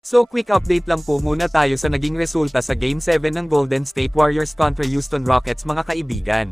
So quick update lang po muna tayo sa naging resulta sa Game 7 ng Golden State Warriors kontra Houston Rockets mga kaibigan.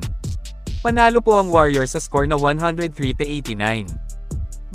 Panalo po ang Warriors sa score na 103-89.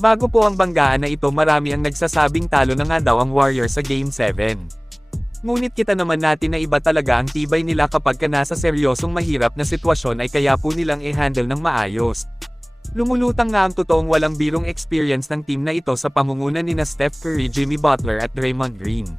Bago po ang banggaan na ito marami ang nagsasabing talo na nga daw ang Warriors sa Game 7. Ngunit kita naman natin na iba talaga ang tibay nila kapag ka nasa seryosong mahirap na sitwasyon ay kaya po nilang i-handle ng maayos. Lumulutang nga ang totoong walang birong experience ng team na ito sa pamumunan ni na Steph Curry, Jimmy Butler at Draymond Green.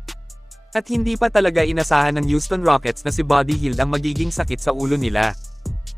At hindi pa talaga inasahan ng Houston Rockets na si Buddy Hield ang magiging sakit sa ulo nila.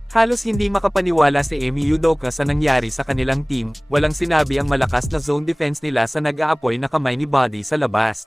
Halos hindi makapaniwala si Emi Udoka sa nangyari sa kanilang team, walang sinabi ang malakas na zone defense nila sa nag-aapoy na kamay ni Buddy sa labas.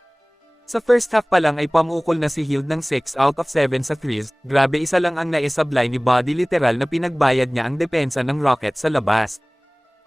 Sa first half pa lang ay pamukol na si Hield ng 6 out of 7 sa threes, grabe isa lang ang naisablay ni Buddy literal na pinagbayad niya ang depensa ng Rockets sa labas.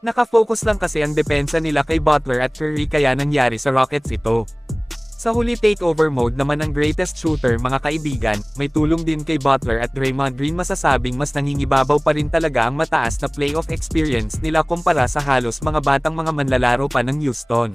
Nakafocus lang kasi ang depensa nila kay Butler at Curry kaya nangyari sa Rockets ito. Sa huli takeover mode naman ang greatest shooter mga kaibigan, may tulong din kay Butler at Draymond Green masasabing mas nangingibabaw pa rin talaga ang mataas na playoff experience nila kumpara sa halos mga batang mga manlalaro pa ng Houston.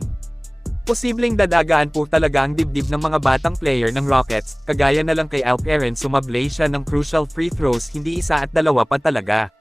Posibleng dadagaan po talaga ang dibdib ng mga batang player ng Rockets, kagaya na lang kay Alperen sumablay siya ng crucial free throws hindi isa at dalawa pa talaga.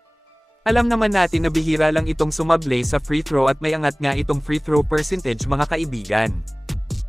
Alam naman natin na bihira lang itong sumablay sa free throw at may angat nga itong free throw percentage mga kaibigan.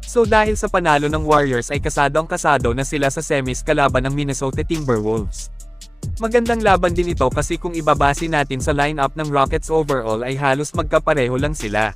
So dahil sa panalo ng Warriors ay kasado ang kasado na sila sa semis kalaban ng Minnesota Timberwolves. Magandang laban din ito kasi kung ibabase natin sa lineup ng Rockets overall ay halos magkapareho lang sila.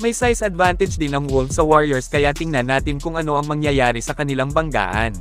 May size advantage din ang Wolves sa Warriors kaya tingnan natin kung ano ang mangyayari sa kanilang banggaan.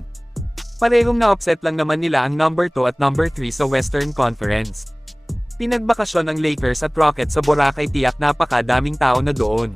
Parehong na-upset lang naman nila ang number 2 at number 3 sa Western Conference. Pinagbakasyon ng Lakers at Rockets sa Boracay tiyak napakadaming tao na doon.